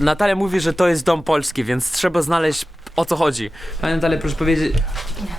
Natalia mówi, że to jest dom polski, więc trzeba znaleźć o co chodzi. Pani Natalia, proszę powiedzieć,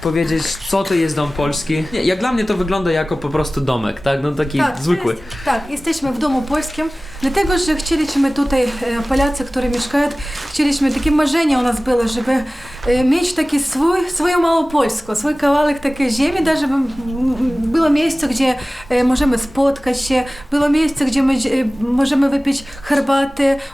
powiedzieć, co to jest dom polski? Nie, jak dla mnie to wygląda jako po prostu domek, tak? No taki Tak, zwykły. jest- tak, jesteśmy w domu polskim, dlatego że chcieliśmy tutaj, e, Polacy, którzy mieszkają, chcieliśmy, takie marzenie u nas było, żeby e, mieć taki swój, swoją Małopolskę, swój kawałek takiej ziemi, даже bym- m, było miejsce, gdzie e, możemy spotkać się, było miejsce, gdzie my e, możemy wypić herbatę,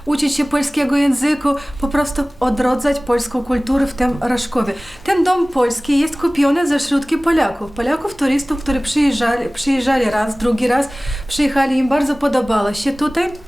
uczyć się polskiego języku, po prostu odrodzać polską kulturę w tym Raszkowie. Ten dom polski jest kupiony za środki Polaków, Polaków, turystów, którzy przyjeżdżali, przyjeżdżali raz, drugi raz, przyjechali, im bardzo podobało się tutaj.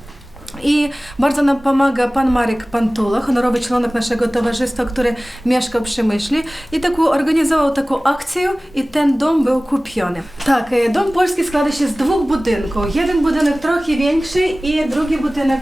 I bardzo nam pomaga pan Marek Pantula, honorowy członek naszego towarzystwa, który mieszka przy Myśli i taką, organizował taką akcję i ten dom był kupiony. Tak, e, dom polski składa się z dwóch budynków. Jeden budynek trochę większy i drugi budynek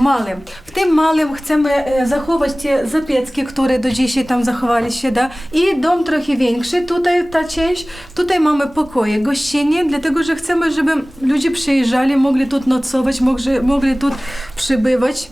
mały. W tym małym chcemy e, zachować te zapiecki, które do dzisiaj tam zachowali się, da? i dom trochę większy, tutaj ta część, tutaj mamy pokoje, gościnnie, dlatego że chcemy, żeby ludzie przyjeżdżali, mogli tu nocować, mogli, mogli tu przybywać.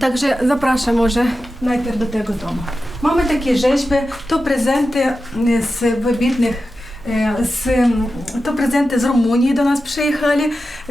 Także zapraszam może najpierw do tego domu. Mamy takie rzeźby, to prezenty e, z wybitnych e, z, to prezenty z Rumunii do nas.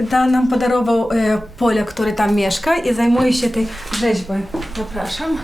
Ta nam podarował e, Polak, który tam mieszka i zajmuje się tej rzeźbą. Zapraszam.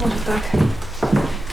Może tak.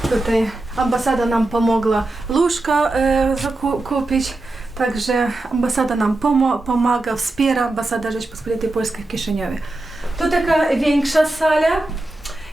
Tutaj ambasada nam pomogła łóżka e, zaku- kupić. Także ambasada nam pomo- pomaga, wspiera ambasada Rzeczpospolitej Polskiej w Kiszyniowie. To taka większa sala.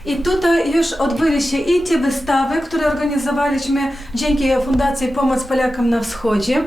I tutaj już odbyły się i te wystawy, które organizowaliśmy dzięki Fundacji Pomoc Polakom na Wschodzie.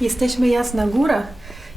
Jesteśmy Jasna Góra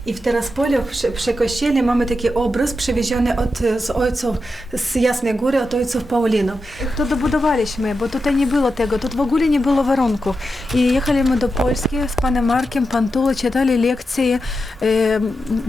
i w Teraspoliach przy, kościele mamy taki obraz przywieziony od, z ojców z Jasnej Góry, od ojców Paulinów. To dobudowaliśmy, bo tutaj nie było tego, tu w ogóle nie było warunków. I jechaliśmy do Polski z panem Markiem Pantula, czytali lekcje, y,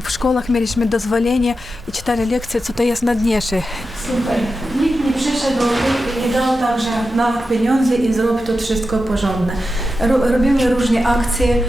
w szkołach mieliśmy dozwolenie i czytali lekcje, co to jest nadniejsze. Super. Nikt nie przyszedł i dał także nawet pieniądze i zrobił to wszystko porządne. Robimy różne akcje, y,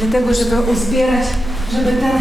dlatego żeby uzbierać żeby ten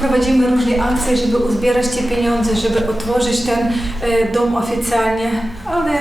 prowadzimy różne akcje, żeby uzbierać te pieniądze, żeby otworzyć ten e, dom oficjalnie, ale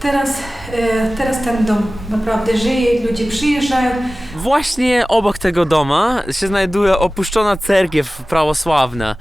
teraz, e, teraz ten dom naprawdę żyje, ludzie przyjeżdżają, Właśnie obok tego doma się znajduje opuszczona cerkiew prawosławna.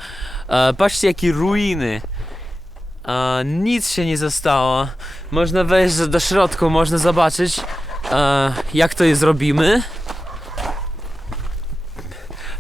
E, patrzcie jakie ruiny. E, nic się nie zostało. Można wejść do środka, można zobaczyć e, jak to je zrobimy.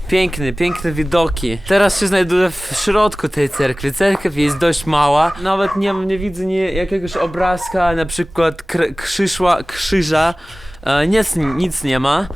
Piękny, piękne widoki. Teraz się znajduję w środku tej cerkwi. Cerkiew jest dość mała. Nawet nie, nie widzę nie, jakiegoś obrazka, na przykład kr- krzyżła, krzyża. E, nic, nic nie ma.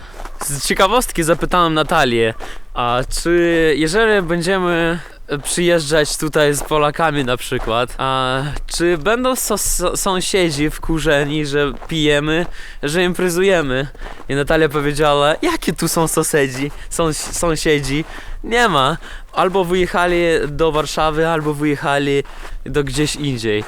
Z ciekawostki zapytałem Natalię, a czy jeżeli będziemy przyjeżdżać tutaj z Polakami na przykład, a czy będą so- sąsiedzi wkurzeni, że pijemy, że imprezujemy? I Natalia powiedziała, jakie tu są sąsiedzi? Sąs- sąsiedzi? Nie ma. Albo wyjechali do Warszawy, albo wyjechali do gdzieś indziej.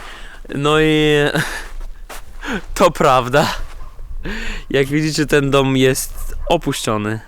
No i to prawda. Jak widzicie, ten dom jest opuszczony.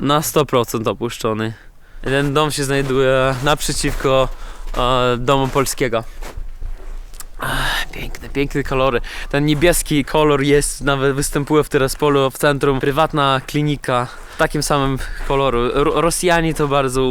Na 100% opuszczony. Ten dom się znajduje naprzeciwko e, domu polskiego. Piękne, piękne kolory. Ten niebieski kolor jest, nawet występuje w Tiraspolu w centrum prywatna klinika w takim samym koloru. Ro- Rosjanie to bardzo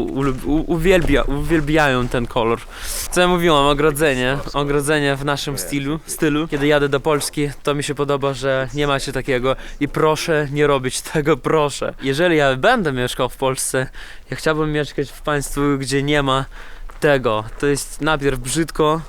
uwielbia, uwielbiają ten kolor. Co ja mówiłam, ogrodzenie, ogrodzenie w naszym stylu, stylu. Kiedy jadę do Polski, to mi się podoba, że nie macie takiego i proszę nie robić tego, proszę. Jeżeli ja będę mieszkał w Polsce, ja chciałbym mieszkać w państwu, gdzie nie ma tego. To jest najpierw brzydko,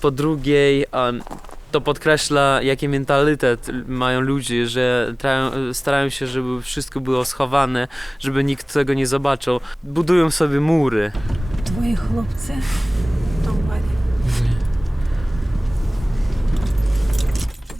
po drugiej a, to podkreśla, jaki mentality mają ludzie, że trają, starają się, żeby wszystko było schowane, żeby nikt tego nie zobaczył. Budują sobie mury. Твої хлопці. Там Ваня.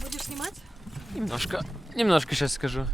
Будеш знімати? Немножко, немножко сейчас скажу.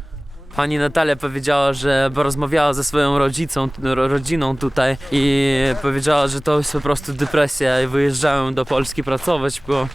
Pani Natalia powiedziała, że rozmawiała ze swoją rodzicą, ro- rodziną tutaj i powiedziała, że to jest po prostu depresja i wyjeżdżają do Polski pracować, bo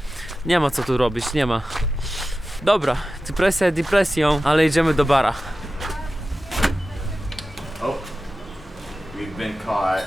nie ma co tu robić, nie ma. Dobra, depresja depresją, ale idziemy do bara. We've been caught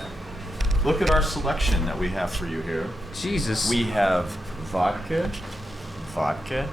Look at our selection that we have for you here. Jesus. We have vodka, vodka,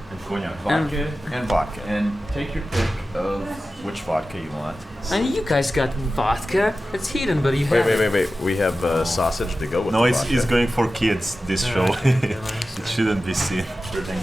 vodka, and vodka. And take your pick of which vodka you want. And you guys got vodka. It's hidden, but you have Wait, wait, wait, wait. We have uh, sausage to go with No, the it's, vodka. it's going for kids, this show. it shouldn't be seen.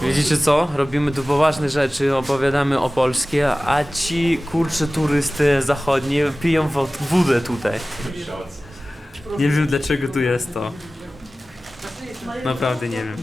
Widzicie co? Robimy tu poważne rzeczy, opowiadamy o Polskie, a ci kurcze turysty zachodni piją wod- wódę tutaj. Nie wiem dlaczego tu jest to. Naprawdę nie wiem.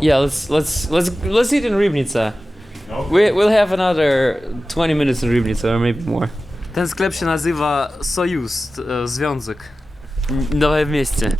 Yeah, let's let's let's let's eat in Rybnica. We, we'll have another 20 minutes in Rybnica or maybe more. Ten sklep się nazywa Sojus, e, Związek. N- Nowe w mieście.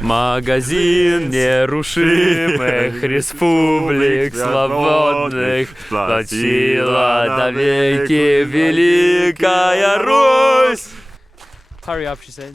Magazyn nieruszymek Republik Swobodnych Платила на веки Wielka Ruś. Hurry up, she said.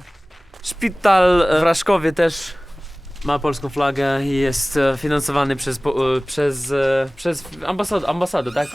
Szpital w Raszkowie też ma polską flagę i jest e, finansowany przez, po- e, przez, e, przez ambasadę, ambasadę, tak?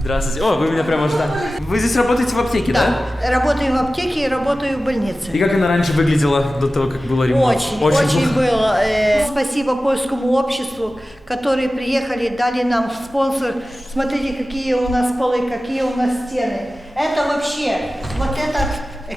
Здравствуйте. О, вы меня прямо ждали. Вы здесь работаете в аптеке, да? Работаю в аптеке и работаю в больнице. И как она раньше выглядела до того, как было ремонт? Очень, очень, было. э, спасибо польскому обществу, которые приехали, дали нам спонсор. Смотрите, какие у нас полы, какие у нас стены. Это вообще, вот эта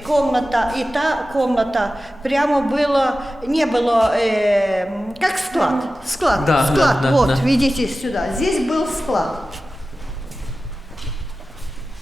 комната и та комната прямо было, не было, э, как склад. Склад, Да, склад, да, да, вот, да. видите сюда. Здесь был склад.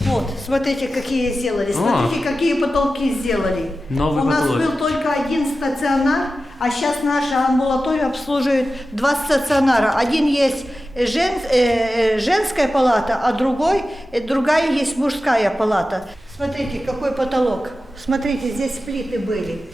Вот, смотрите, какие сделали. Смотрите, какие потолки сделали. Новый У нас потолок. был только один стационар, а сейчас наша амбулатория обслуживает два стационара. Один есть жен- э, э, женская палата, а другой, э, другая есть мужская палата. Смотрите, какой потолок. Смотрите, здесь плиты были.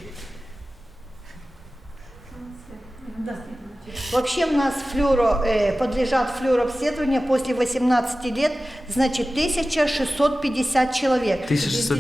Вообще у нас флюро, э, подлежат флюрообследованию после 18 лет, значит 1650 человек. 1600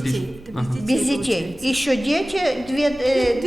Ага. Без детей. Еще дети, две, э,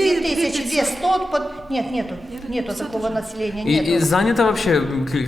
под- нет, нету, нету такого уже. населения, И, и нету. занята вообще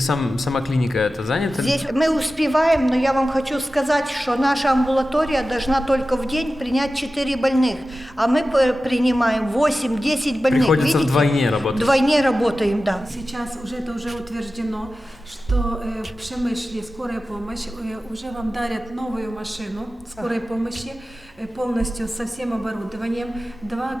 сам, сама клиника это занята? Здесь мы успеваем, но я вам хочу сказать, что наша амбулатория должна только в день принять 4 больных, а мы принимаем 8-10 больных. Приходится Видите? вдвойне работать. Вдвойне работаем, да. Сейчас уже это уже утверждено, что э, в Пшемышле скорая помощь э, уже вам дарят новую машину скорой помощи э, полностью со всем оборудованием, два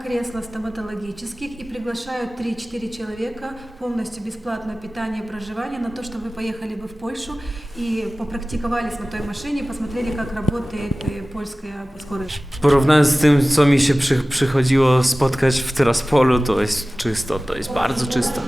кресла стоматологических и приглашают 3-4 человека полностью бесплатное питание, проживание на то, чтобы вы поехали бы в Польшу и попрактиковались на той машине, посмотрели, как работает э, польская скорая. Porównując z tym, co mi się przy, przychodziło spotkać w Tyraspolu, to jest czysto, to jest bardzo czysto.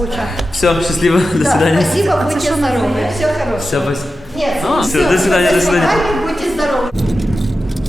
Очень. Все, счастливо, до Да, свидания. спасибо, будьте здоровы. Все хорошо. Все, спасибо. Нет, А, всё, до свидания, до свидания. Вами Будьте здоровы.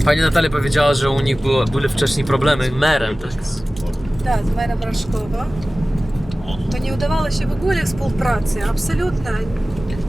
Pani Natalia powiedziała, że u nich było, były wcześniej problemy z merem. Tak. Да, з мером Рожкова. То не вдавалося в ogóle współpracy, абсолютно.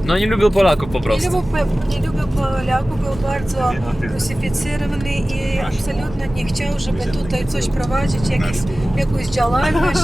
no nie lubią Polaków po Nie prostu. lubił, nie lubił Polaków, był bardzo rusyficyrowany i absolutnie nie chciał, żeby tutaj coś prowadzić, jakieś, jakąś działalność.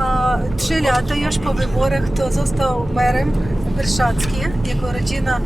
A, trzy lata już po wyborach to został merem Berszacki. Jego rodzina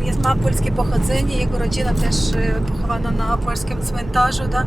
e, jest, ma polskie pochodzenie, jego rodzina też e, pochowana na polskim cmentarzu. Da?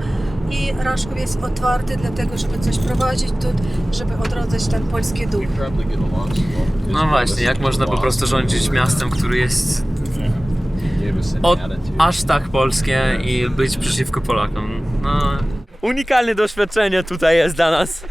i Raszków jest otwarty dlatego, żeby coś prowadzić tu, żeby odrodzać ten polski duch. No właśnie, jak można po prostu rządzić miastem, który jest od, aż tak polskie i być przeciwko Polakom. No. Unikalne doświadczenie tutaj jest dla nas.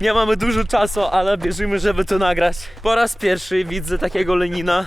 Nie mamy dużo czasu, ale bierzemy, żeby to nagrać. Po raz pierwszy widzę takiego Lenina,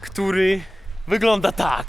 który wygląda tak.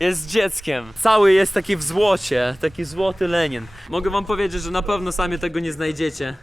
Jest dzieckiem. Cały jest taki w złocie, taki złoty Lenin. Mogę wam powiedzieć, że na pewno sami tego nie znajdziecie.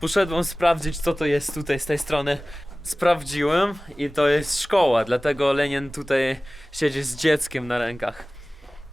Poszedłem sprawdzić, co to jest tutaj z tej strony. Sprawdziłem i to jest szkoła, dlatego Lenin tutaj siedzi z dzieckiem na rękach,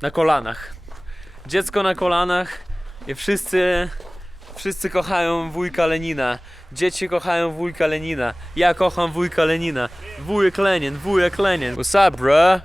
na kolanach. Dziecko na kolanach i wszyscy, wszyscy kochają wujka Lenina. Dzieci kochają wujka Lenina. Ja kocham wujka Lenina. Wujek Lenin, wujek Lenin. What's up, bruh?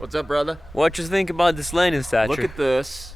What's up, brother? What you think about this Lenin statue? Look at this.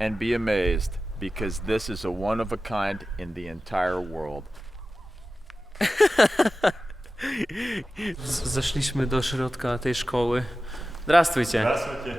and be amazed because this is a one of a kind in the entire world. Z- Zeszliśmy do środka tej szkoły. Здравствуйте. Здравствуйте.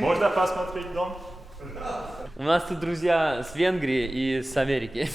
Можно посмотреть дом? У нас тут друзья с Венгрии и с Америки.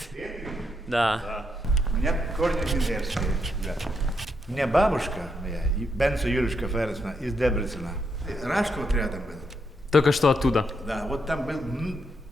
Да. У меня корни венгерские. Да. У меня бабушка моя, и Бенца Юрушка Ферцна из Дебрецена. Рашка вот рядом был. Только что оттуда. Да, вот там был,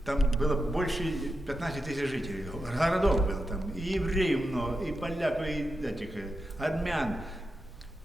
там было больше 15 тысяч жителей. Городок был там. И евреев много, и поляков, и этих, э, армян.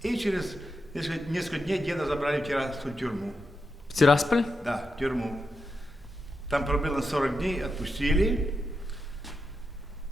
И через несколько, несколько дней деда забрали в Тирасполь тюрьму. В Тирасполь? Да, в тюрьму. Там пробыл на 40 дней, отпустили.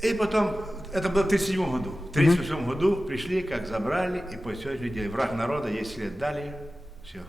И потом, это было в 1937 году. В 1938 году пришли, как забрали, и по сегодняшний день враг народа, 10 лет дали, все.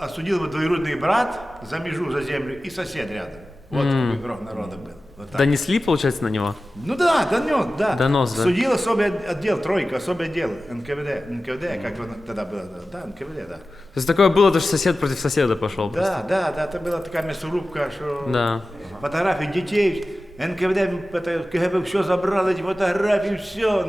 Осудил его двоюродный брат за межу, за землю, и сосед рядом. Вот какой враг народа был. Вот так. Донесли, получается, на него? Ну да, донес, да. Донос, да. Судил особый отдел, тройка, особый отдел, НКВД, НКВД, как оно тогда было, да, да, НКВД, да. То есть такое было, то что сосед против соседа пошел просто. Да, да, да, это была такая мясорубка, что Да. фотографии детей, НКВД, это, КГБ все забрало, эти фотографии, все,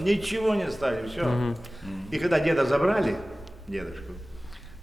ничего не стали, все. И когда деда забрали, дедушку,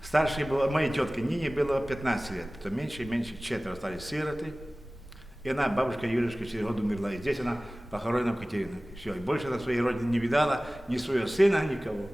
старшей была, моей тетке Нине было 15 лет, то меньше и меньше, четверо стали сироты. И она, бабушка Юришка, через год умерла. И здесь она похоронена в Катерине. Все, и больше на своей родине не видала ни своего сына, никого.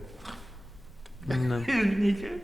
Извините.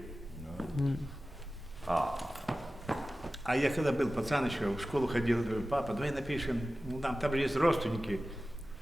А я когда был пацан еще, в школу ходил, говорю, папа, давай напишем, ну там, там же есть родственники.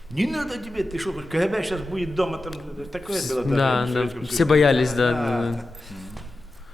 Не надо тебе, ты что, КГБ сейчас будет дома, там такое было. Да, да. Все боялись, да, да.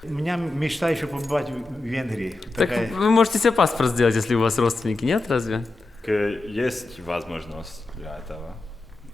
У меня мечта еще побывать в Венгрии. Так Такая- вы можете себе паспорт сделать, если у вас родственники, нет, разве? К- Есть возможность для этого.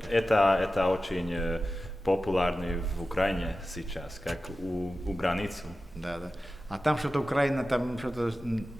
Это, это очень э, популярный в Украине сейчас, как у, у границы. Да, да. А там что-то Украина, там что-то,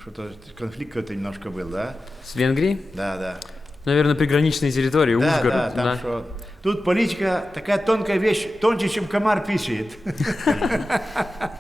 что-то конфликт какой-то немножко был, да? С Венгрией? Да, да. Наверное, приграничные территории, Да, Ужгород. да, там что. Тут политика такая тонкая вещь, тоньше, чем комар писает.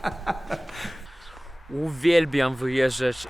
Uwielbiam wyjeżdżać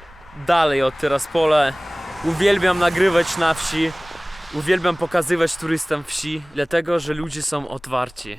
dalej od Tyraspola. Uwielbiam nagrywać na wsi. Uwielbiam pokazywać turystom wsi, dlatego że ludzie są otwarci.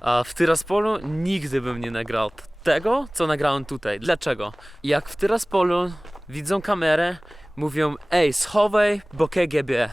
A w Tyraspolu nigdy bym nie nagrał tego, co nagrałem tutaj. Dlaczego? Jak w Tyraspolu widzą kamerę, mówią: Ej, schowaj, bo KGB.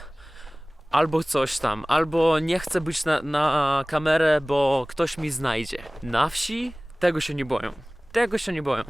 Albo coś tam, albo nie chcę być na, na kamerę, bo ktoś mi znajdzie. Na wsi tego się nie boją. Tego się nie boją.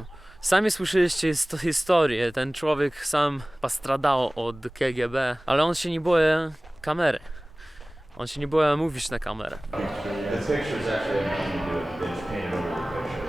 Sami słyszeliście his- historię, ten człowiek sam postradał od KGB, ale on się nie boi kamery. On się nie boi mówić na kamerę.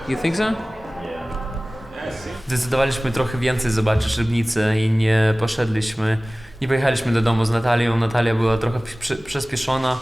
You think so? Zdecydowaliśmy trochę więcej zobaczyć Rybnicę i nie poszedliśmy, nie pojechaliśmy do domu z Natalią. Natalia była trochę przy- przyspieszona,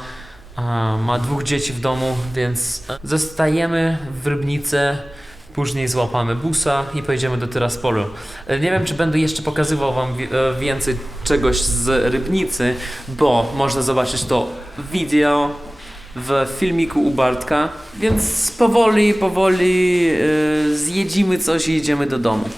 a ma dwóch dzieci w domu, więc zostajemy w Rybnicy. Później złapamy busa i pojedziemy do Tyraspolu. E, Nie wiem, czy będę jeszcze pokazywał Wam e, więcej czegoś z Rybnicy, bo można zobaczyć to w wideo, w filmiku u Bartka, więc powoli, powoli e, zjedzimy coś i jedziemy do domu.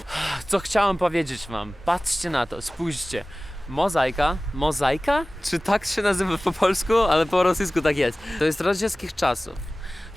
Co chciałem powiedzieć Wam? Patrzcie na to, spójrzcie. Mozaika, mozaika? Czy tak się nazywa po polsku? Ale po rosyjsku tak jest. To jest radzieckich czasów.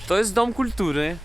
To jest dom kultury,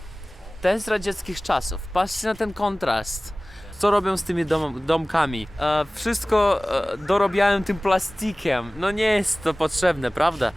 ten z radzieckich czasów. Patrzcie na ten kontrast. Co robią z tymi dom, domkami? E, wszystko e, tym plastikiem. No nie jest to potrzebne, prawda?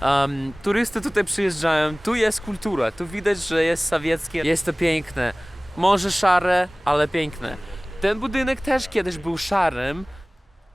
Em, turysty tutaj przyjeżdżają, tu jest kultura, tu widać, że jest sowieckie, jest to piękne. Może szare, ale piękne. Ten budynek też kiedyś był szarym,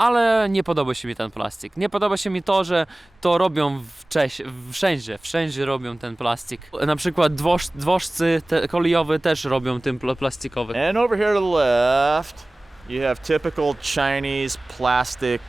ale nie podoba się mi ten plastik. Nie podoba się mi to, że to robią w Cześ, wszędzie, wszędzie robią ten plastik. Na przykład dwoż, dwożcy te, kolejowe też robią tym pl- plastikowy. And over here to the left, you have typical Chinese plastic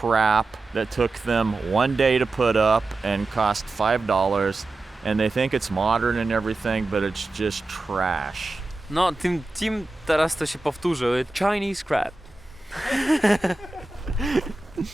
crap that took them one day to put up and cost five dollars. And they think it's modern and everything, but it's just trash. No, tym, tym teraz to się powtórzy. Chinese crab.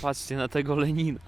Patrzcie na tego Lenina.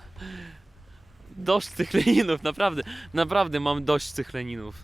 Dość tych Leninów, naprawdę. Naprawdę mam dość tych Leninów.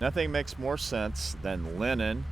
Nothing makes more sense than Lenin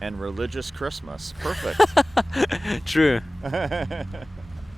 and religious Christmas. Perfect. True.